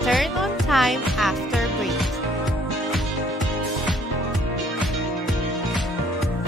return on time after break.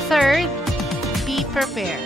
Third, be prepared.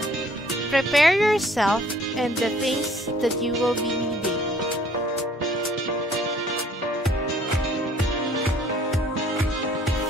Prepare yourself and the things that you will be needing.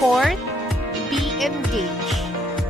Fourth, be engaged.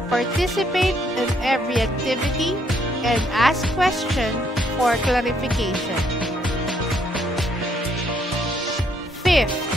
Participate in every activity and ask questions for clarification. Fifth,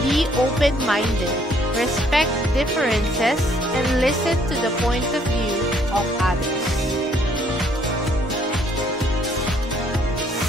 be open-minded. Respect differences and listen to the point of view of others.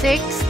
Sixth,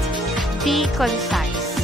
be concise.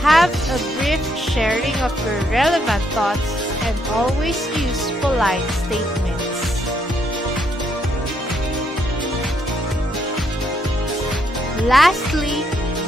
Have a brief sharing of your relevant thoughts and always use polite statements. Lastly,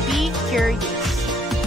be curious.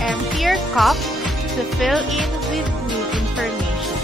Empty your cup to fill in with new information.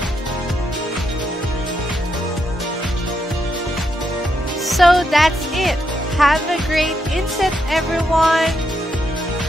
So that's it. Have a great inset, everyone.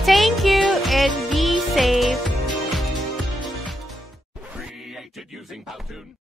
Thank you and be safe. Created using Powtoon.